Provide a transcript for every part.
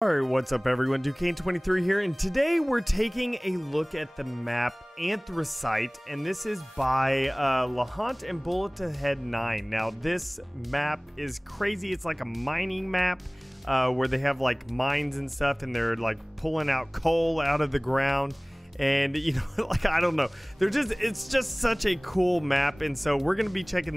Alright, what's up everyone? Ducain23 here, and today we're taking a look at the map Anthracite, and this is by uh, Lahont and Bullet Ahead 9. Now, this map is crazy. It's like a mining map uh, where they have like mines and stuff, and they're like pulling out coal out of the ground and you know like i don't know. They're just it's just such a cool map and so we're to be checking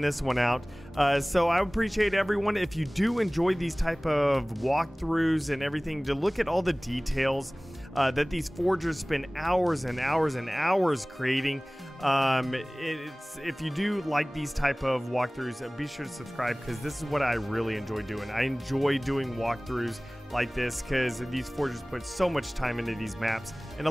this one out. Uh, so i appreciate everyone. If you do enjoy these type of walkthroughs and everything to look at all the details uh, that these forgers spend hours and hours and hours creating um, if you do like these type of walkthroughs, be sure to subscribe because this is what I really enjoy doing. I enjoy doing walkthroughs like this because these forgers put so much time into these maps and a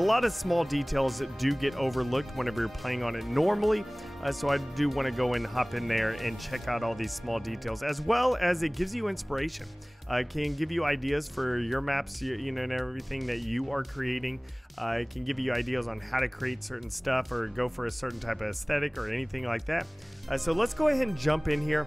lot of small details do get overlooked whenever you're playing on it normally. Uh, so I do want to go and hop in there and check out all these small details as well as it gives you inspiration. Uh, can give you ideas for your maps, you, you know, and everything that you are creating. Uh, can give you ideas on how to create certain stuff or go for a certain type of aesthetic or anything like that. Uh, so let's go ahead and jump in here.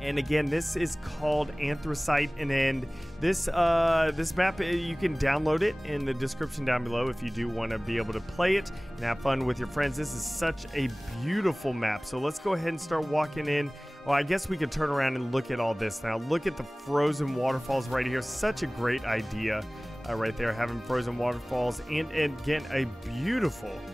And again, this is called Anthracite, and then this uh, this map uh, you can download it in the description down below if you do want to be able to play it and have fun with your friends. This is such a beautiful map. So let's go ahead and start walking in. Well, I guess we could turn around and look at all this now. Look at the frozen waterfalls right here. Such a great idea uh, right there, having frozen waterfalls and, and again, a beautiful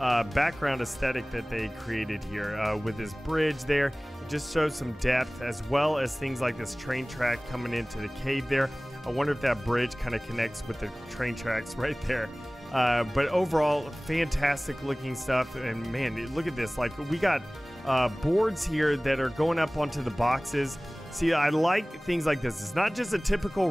uh, background aesthetic that they created here uh, with this bridge there. It just shows some depth as well as things like this train track coming into the cave there. I wonder if that bridge kind of connects with the train tracks right there. Uh, but overall, fantastic looking stuff. And man, look at this. Like, we got uh, boards here that are going up onto the boxes. See, I like things like this. It's not just a typical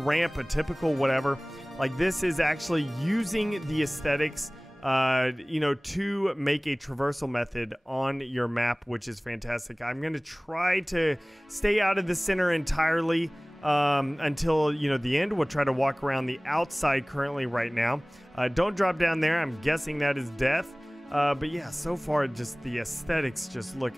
ramp, a typical whatever. Like, this is actually using the aesthetics uh, you know, to make a traversal method on your map, which is fantastic. I'm going to try to stay out of the center entirely um, until, you know, the end. We'll try to walk around the outside currently right now. Uh, don't drop down there. I'm guessing that is death. Uh, but yeah, so far, just the aesthetics just look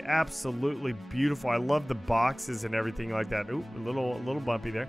absolutely beautiful. I love the boxes and everything like that. Ooh, a little, a little bumpy there.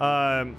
Um,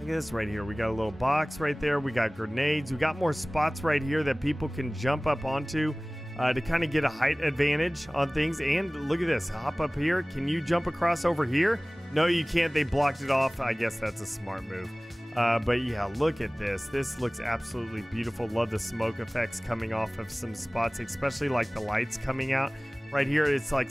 Look at this right here. We got a little box right there. We got grenades. We got more spots right here that people can jump up onto uh, to kind of get a height advantage on things. And look at this. Hop up here. Can you jump across over here? No, you can't. They blocked it off. I guess that's a smart move. Uh, but yeah, look at this. This looks absolutely beautiful. Love the smoke effects coming off of some spots, especially like the lights coming out. Right here, it's like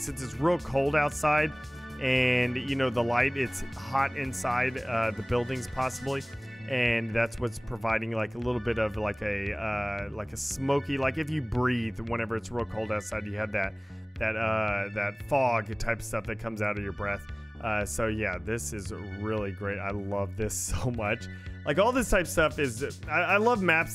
since it's real cold outside, and you know the light it's hot inside uh, the buildings possibly and that's what's providing like a little bit of like a uh, like a smoky like if you breathe whenever it's real cold outside you have that that uh, that fog type stuff that comes out of your breath uh, so yeah this is really great. I love this so much. Like all this type stuff is I, I, love maps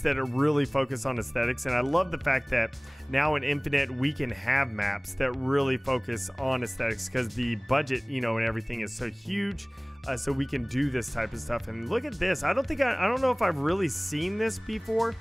that are really focused on aesthetics and i love the fact that now in infinite we can have maps that really focus on aesthetics because the budget you know and everything is so huge uh, so we can do this type of stuff. And look at this. I don't think i, I don't know if i've really seen this before.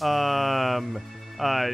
Um uh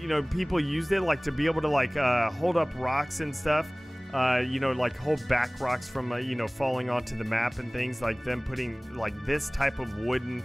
you know people used it like to be able to like uh hold up rocks and stuff uh, you know, like whole back rocks from, uh, you know, falling onto the map and things like them putting like this type of wooden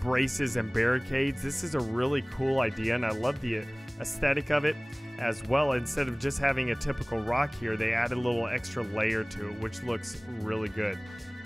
braces and barricades. This is a really cool idea, and I love the aesthetic of it as well. Instead of just having a typical rock here, they added a little extra layer to it, which looks really good.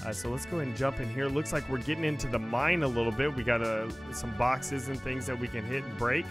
Uh, so let's go ahead and jump in here. Looks like we're getting into the mine a little bit. We got uh, some boxes and things that we can hit and break.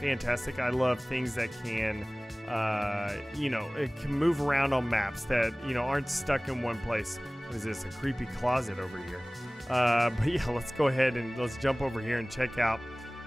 Fantastic. I love things that can uh, you know, it can move around on maps that, you know, aren't stuck in one place. What is this? A creepy closet over here. Uh, but yeah, let's go ahead and let's jump over here and check out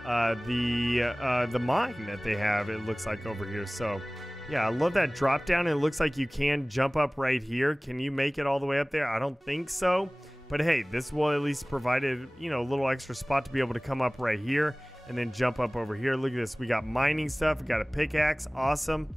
uh, the uh, the mine that they have. It looks like over here. So yeah, I love that drop down. It looks like you can jump up right here. Can you make it all the way up there? I don't think so. But hey, this will at least provide a, you know, a little extra spot to be able to come up right here and then jump up over here. Look at this. We got mining stuff. We got a pickaxe. Awesome.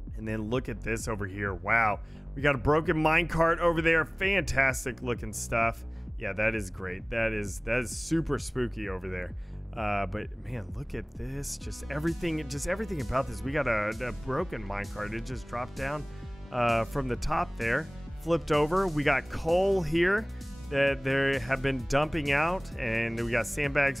And then look at this over here. Wow. We got a broken minecart over there. Fantastic looking stuff. Yeah, that is great. That is that is super spooky over there. Uh, but man, look at this. Just everything, just everything about this. We got a, a broken minecart. It just dropped down uh, from the top there, flipped over. We got coal here. That they have been dumping out, and we got sandbags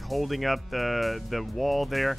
holding up the the wall there.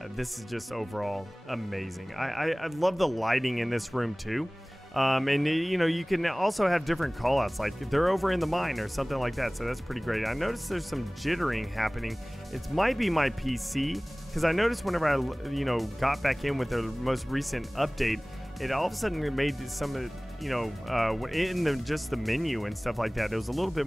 Uh, this is just overall amazing. I, I, I love the lighting in this room too. Um, and you know you can also have different callouts, like they're over in the mine or something like that. So that's pretty great. I noticed there's some jittering happening. It might be my PC because I noticed whenever I you know got back in with the most recent update, it all of a sudden made some of you know uh, in the just the menu and stuff like that. It was a little bit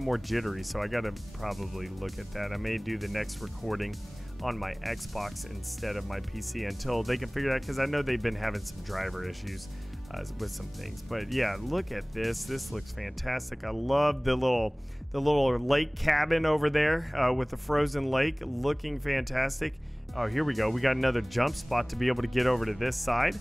more jittery. So I got to probably look at that. I may do the next recording on my Xbox instead of my PC until they can figure that because I know they've been having some driver issues uh, with some things. But yeah, look at this. This looks fantastic. I love the little the little lake cabin over there uh, with the frozen lake, looking fantastic. Oh, here we go. We got another jump spot to be able to get over to this side.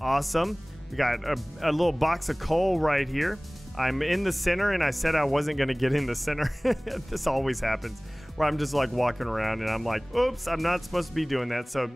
Awesome. We got a, a little box of coal right here. I'm in the center, and I said I wasn't going to get in the center. this always happens, where I'm just like walking around, and I'm like, oops, I'm not supposed to be doing that. So,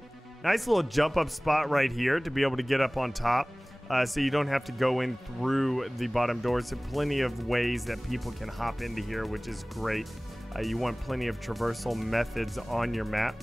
nice little jump up spot right here to be able to get up on top uh, so you don't have to go in through the bottom doors. There plenty of ways that people can hop into here, which is great. Uh, you want plenty of traversal methods on your map.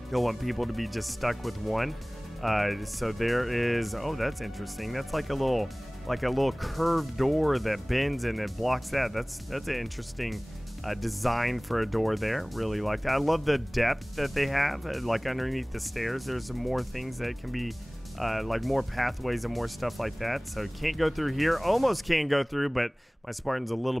You'll want people to be just stuck with one. Uh, so there is, oh, that's interesting. That's like a little, like a little curved door that bends and it blocks that. That's that's an interesting uh, design for a door there. Really like that. I love the depth that they have. Uh, like underneath the stairs, there's more things that can be uh, like more pathways and more stuff like that. So can't go through here. Almost can go through, but my Spartan's a little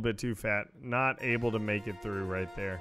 bit too fat. Not able to make it through right there.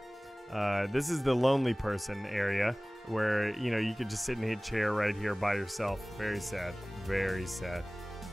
Uh, this is the lonely person area where you know you could just sit in a chair right here by yourself. Very sad. Very sad.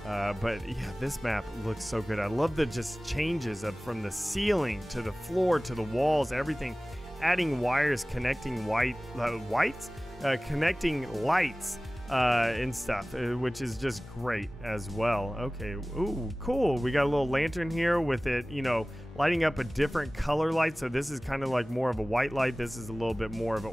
Uh, but yeah, this map looks so good. I love the just changes of from the ceiling to the floor to the walls, everything. Adding wires, connecting white uh, whites, uh, connecting lights uh, and stuff, uh, which is just great as well. Okay, ooh, cool. We got a little lantern here with it, you know, lighting up a different color light. So this is kind of like more of a white light. This is a little bit more of an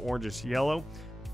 orangish yellow.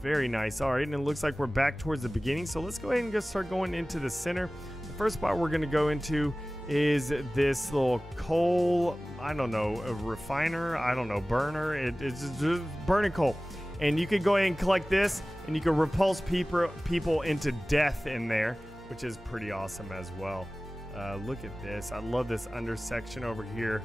Very nice. All right, and it looks like we're back towards the beginning. So let's go ahead and just start going into the center. The first spot we're going to go into is this little coal, I don't know, a refiner, I don't know, burner. It, it's just burning coal and you could go ahead and collect this and you can repulse people people into death in there which is pretty awesome as well. Uh, look at this. I love this under section over here.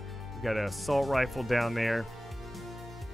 We got an assault rifle down there.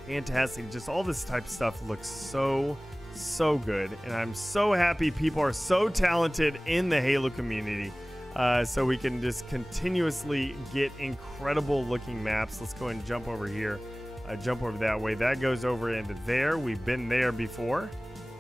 Fantastic. Just all this type of stuff looks so so good. And i'm so happy people are so talented in the halo community uh, so we can just continuously get incredible looking maps. Let's go and jump over here I jump over that way. That goes over into there. We've been there before.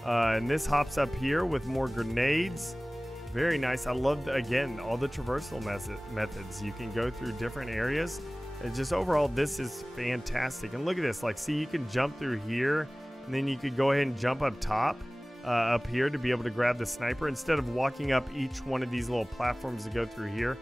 Uh, and this hops up here with more grenades. Very nice. I love, again, all the traversal methods. You can go through different areas. And just overall, this is fantastic. And look at this. Like, see, you can jump through here. And then you could go ahead and jump up top. Uh, up here to be able to grab the sniper instead of walking up each one of these little platforms to go through here.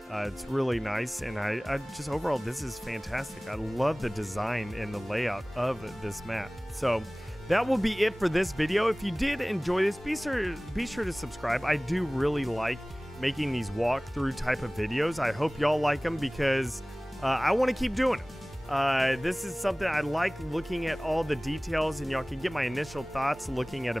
Uh, it's really nice, and I, I, just overall this is fantastic. I love the design and the layout of this map. So that will be it for this video. If you did enjoy this, be sure be sure to subscribe. I do really like making these walkthrough type of videos. I hope y'all like them because uh, I want to keep doing them. Uh, this is something I like looking at all the details, and y'all can get my initial thoughts looking at a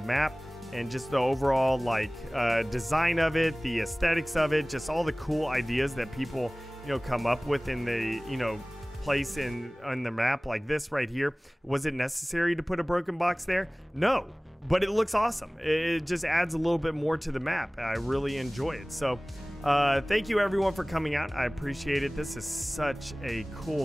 map and just the overall like uh, design of it, the aesthetics of it, just all the cool ideas that people you know come up with in the you know place in on the map like this right here. Was it necessary to put a broken box there? No, but it looks awesome. It just adds a little bit more to the map. I really enjoy it. So. Uh, thank you everyone for coming out. I appreciate it. This is such a cool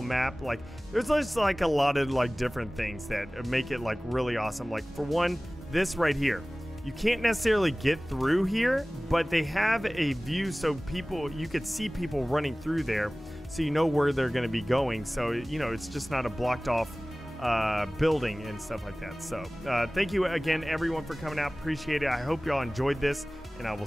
map. Like, there's just like a lot of like different things that make it like really awesome. Like for one, this right here. You can't necessarily get through here, but they have a view so people you could see people running through there, so you know where they're going to be going. So you know it's just not a blocked off uh, building and stuff like that. So uh, thank you again, everyone, for coming out. Appreciate it. I hope y'all enjoyed this, and I will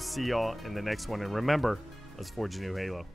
see y'all in the next one. And remember, let's forge a new Halo.